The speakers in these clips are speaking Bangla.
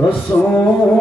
رسول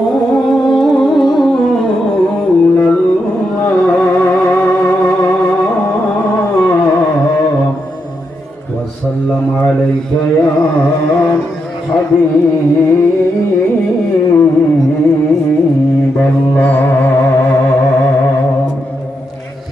الله وسلم عليك يا حبيب الله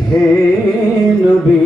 হে নবী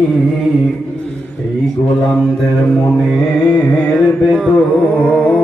এই গোলামদের মনের বেদনা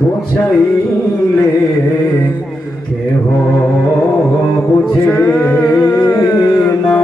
বোঝাইলে কেহ বুঝে না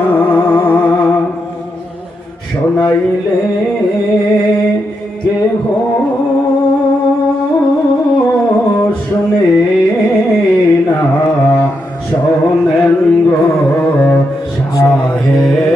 শোনাইলে কেহ শুনে না শোনেন গো শাহে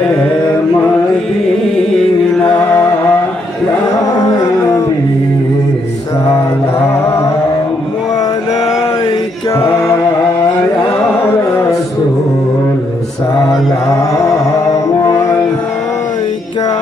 يا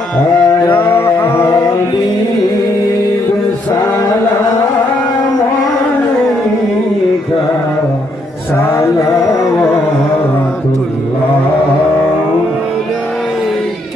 حبيب سلام عليك صلوات الله عليك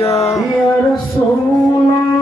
يا رسول الله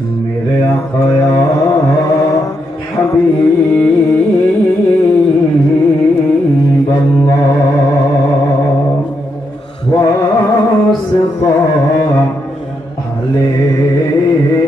मेरे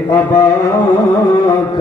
أباك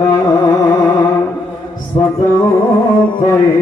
صداقي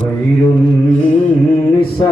خير نساك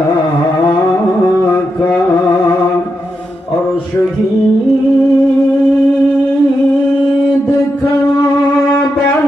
أرشهيد كربلاك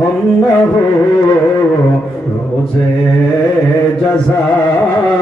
غمه روز جزاك